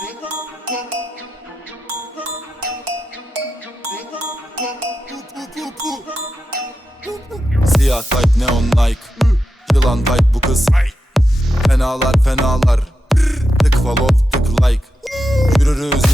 Siyah type neon Nike. Yılan type bu kız. Fenalar fenalar. Tık follow tık like. Yürürüz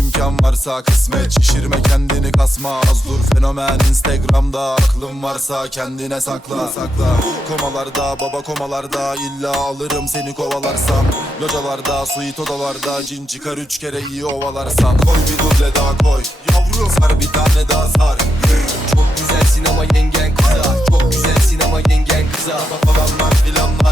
varsa kısmet Şişirme kendini kasma. Az dur fenomen Instagram'da Aklın varsa kendine sakla. Sakla. Komalarda baba komalarda illa alırım seni kovalarsam. Localarda suite odalarda Cin çıkar üç kere iyi ovalarsan Koy bir duble daha koy. Yavrum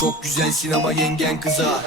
Çok güzelsin ama yengen kıza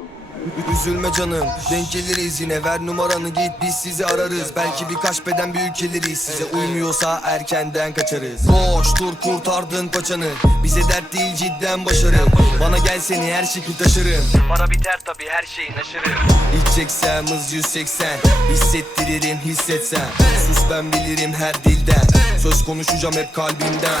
Üzülme canım denk geliriz yine. Ver numaranı git biz sizi ararız. Belki birkaç beden büyük geliriz. Size uymuyorsa erkenden kaçarız. Boş dur kurtardın paçanı. Bize dert değil cidden başarı. Bana gel seni her şekil taşırım. Bana biter tabi her şeyin aşırı İçeceksem hız 180 Hissettiririm hissetsen. Sus ben bilirim her dilden. Söz konuşacağım hep kalbimden.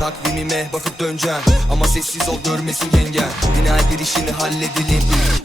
Takvimime bakıp döneceğim. Ama sessiz ol görmesin yengen. Final girişini halledelim.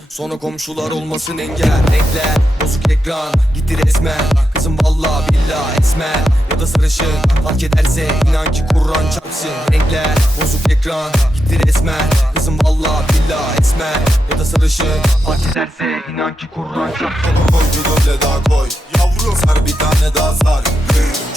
Sonra komşular olmasın engel. Renkler bozuk ekran. Gitti resmen. Kızım valla billah esmer. Ya da sarışın. Fark ederse inan ki Kur'an çarpsın. Renkler bozuk ekran. Gitti resmen. Kızım valla billah esmer. Ya da sarışın. Fark ederse inan ki Kur'an çarpsın. Koy bir duble daha koy. Yavrum sar bir tane daha sar.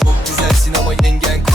Çok güzelsin ama yengen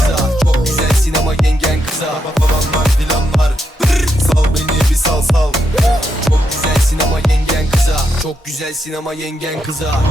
Çok güzelsin ama yengen kıza.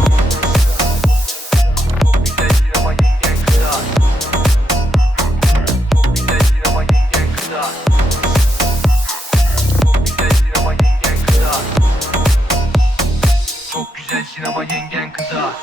Çok güzelsin ama yengen kıza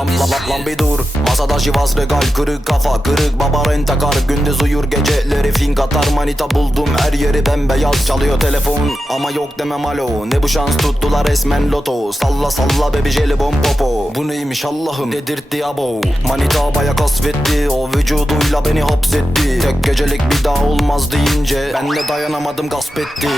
Lan lan lan bir dur. Masada şivas regal kırık kafa Kırık baba rentakar Gündüz uyur geceleri fink atar. Manita buldum her yeri bembeyaz. Çalıyor telefon ama yok demem alo. Ne bu şans? Tuttular resmen loto. Salla salla bebi jelibon popo. Bu neymiş Allah'ım? Dedirtti abo. Manita baya kasvetti. O vücuduyla beni hapsetti. Tek gecelik bir daha olmaz deyince Ben de dayanamadım gasp ettim.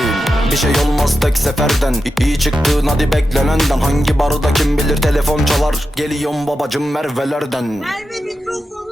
Bir şey olmaz tek seferden. İyi çıktın hadi beklenenden Hangi barda kim bilir telefon çalar. Geliyorum babacım Merve'lerden Merve mikrofonun açık.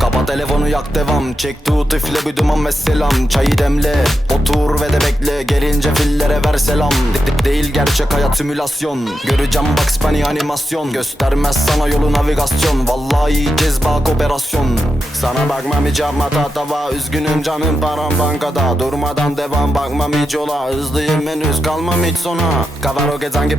Kapa telefonu yak devam. Çek tut üfle bir duman ve selam. Çayı demle otur ve de bekle. Gelince fillere ver selam. De- de- Değil gerçek hayat simülasyon. Göreceğim Bugs Bunny animasyon. Göstermez sana yolu navigasyon. Vallahi bak operasyon. Sana bakmam hiç yapma tatava Üzgünüm canım param bankada. Durmadan devam bakmam hiç yola. Hızlıyım henüz kalmam hiç sona. Kafa roket sanki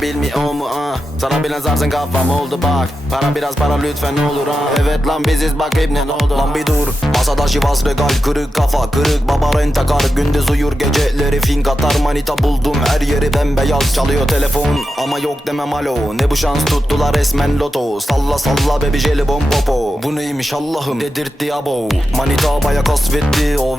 bilmiyor mu ah? Sana bile zarsın kafam oldu bak. Para biraz para lütfen olur ha Evet lan biziz bak ne oldu? Lan bir dur. Masada şivas regal kırık kafa Kırık baba rentakar Gündüz uyur geceleri fink atar. Manita buldum her yeri bembeyaz. Çalıyor telefon ama yok demem alo. Ne bu şans? Tuttular resmen loto. Salla salla bebi jelibon popo. Bu neymiş Allah'ım? Dedirtti abo. Manita baya kasvetti. O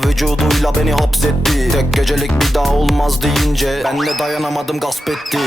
vücuduyla beni hapsetti. Tek gecelik bir daha olmaz deyince Ben de dayanamadım gasp ettim.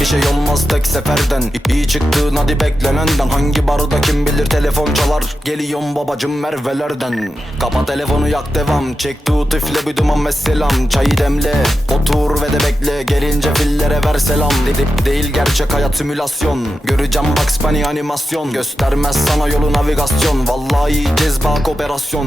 Bir şey olmaz tek seferden. İyi çıktın hadi beklenenden Hangi barda kim bilir telefon çalar Geliyorum babacım Merve'lerden. Kapa telefonu yak devam. Çek tut bir duman ve selam. Çayı demle otur ve de bekle. Gelince fillere ver selam. Dedi değil gerçek hayat simülasyon. Göreceğim Bugs Bunny animasyon. Göstermez sana yolu navigasyon. Vallahi yiyeceğiz bak operasyon.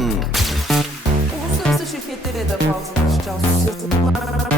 Uluslararası şirketlere hedef altına